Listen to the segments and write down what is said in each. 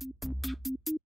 Thank you.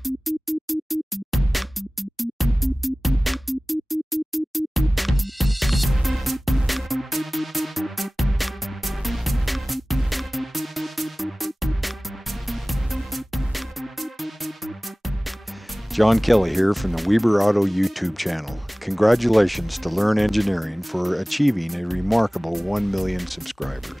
John Kelly here from the Weber Auto YouTube channel. Congratulations to Learn Engineering for achieving a remarkable 1 million subscribers.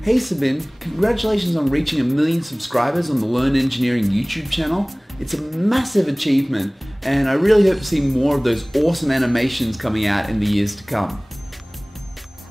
Hey Sabin, congratulations on reaching a million subscribers on the Learn Engineering YouTube channel. It's a massive achievement and I really hope to see more of those awesome animations coming out in the years to come.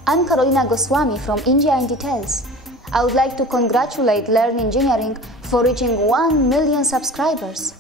I'm Karolina Goswami from India in Details. I would like to congratulate Learn Engineering for reaching 1 million subscribers.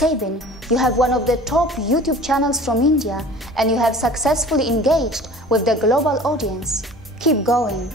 Sabin, you have one of the top YouTube channels from India and you have successfully engaged with the global audience. Keep going.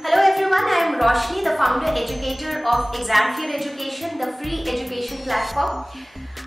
Hello everyone, I am Roshni, the founder educator of Examfear Education, the free education platform.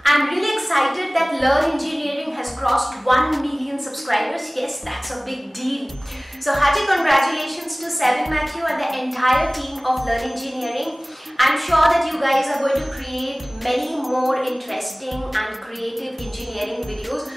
I'm really excited that Learn Engineering has crossed 1 million subscribers. Yes, that's a big deal. So hearty congratulations to Sabin Mathew and the entire team of Learn Engineering. I'm sure that you guys are going to create many more interesting and creative engineering videos.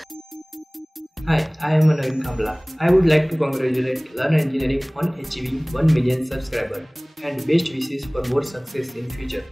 Hi, I am Anavin Khambhala. I would like to congratulate Learn Engineering on achieving 1 million subscribers and best wishes for more success in future.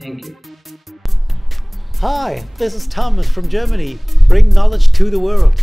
Thank you. Hi, this is Thomas from Germany. Bring knowledge to the world.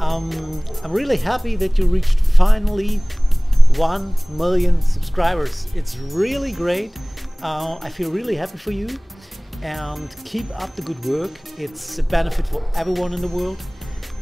Um, I'm really happy that you reached finally 1 million subscribers. It's really great uh, I feel really happy for you and keep up the good work. It's a benefit for everyone in the world.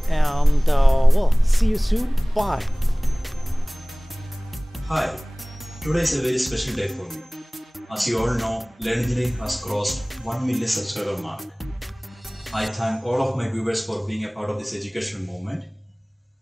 And uh, well, see you soon. Bye. Hi, today is a very special day for me. As you all know, Learn Engineering has crossed 1 million subscriber mark. I thank all of my viewers for being a part of this educational movement.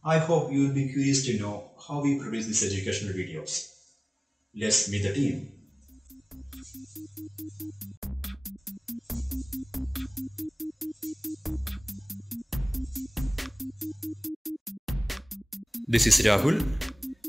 I hope you will be curious to know how we produce these educational videos. Let's meet the team. This is Rahul,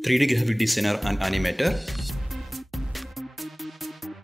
3D graphic designer and animator.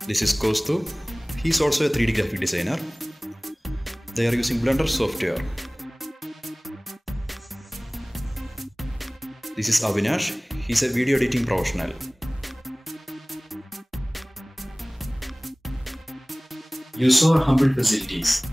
This is Kostu, he's also a 3D graphic designer. They are using Blender software. This is Avinash, he's a video editing professional. You saw humble facilities.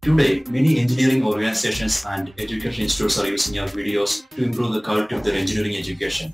Today, many engineering organizations and education institutes are using our videos to improve the quality of their engineering education.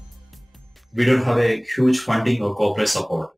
We don't have a huge funding or corporate support.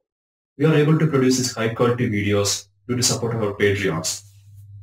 We are able to produce these high quality videos due to support of our Patreons.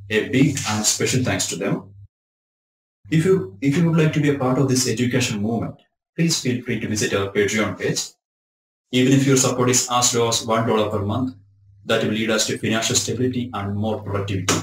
A big and special thanks to them. If you, if you would like to be a part of this education movement, please feel free to visit our Patreon page. Even if your support is as low as $1 per month, that will lead us to financial stability and more productivity.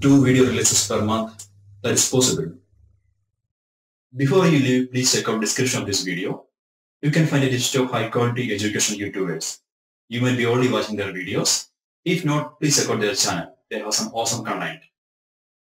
Two video releases per month, that is possible. Before you leave, please check out description of this video. You can find a list of high quality education YouTubers. You may be only watching their videos. If not, please check out their channel. They have some awesome content.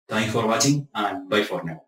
Thank you for watching and bye for now.